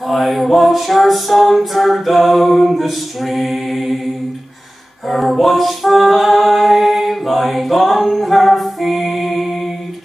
I watch her saunter down the street, her watchful eye light on her feet,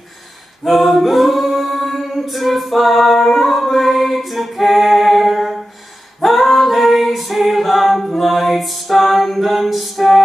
the moon too far away to care, the lazy lamplight stand and stare.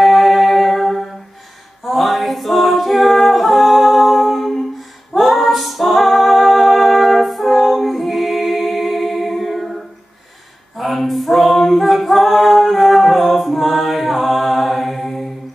And from the corner of my eye,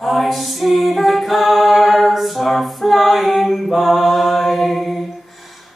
I see the cars are flying by.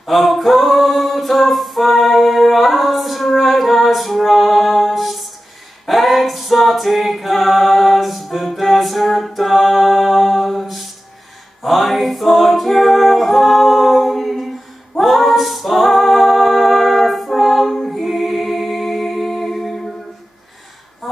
A coat of fur as red as rust, exotic as the desert dust. I thought your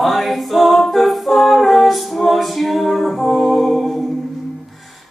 I thought the forest was your home.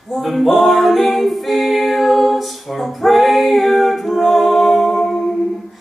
The morning fields for prey you'd roam.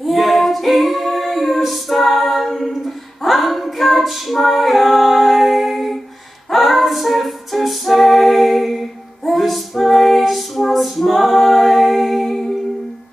Yet here you stand and catch my eye, as if to say, this place was mine.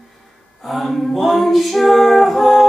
And once your home.